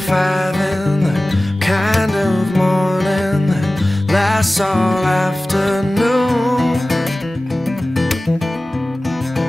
45 in the kind of morning that lasts all afternoon.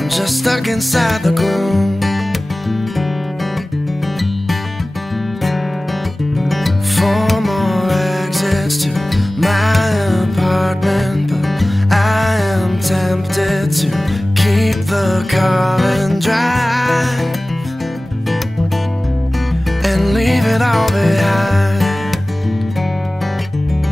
I'm just stuck inside the gloom.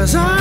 Cause I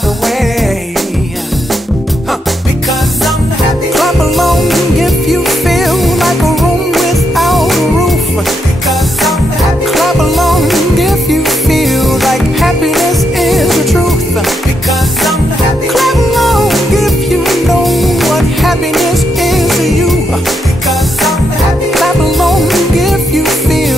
the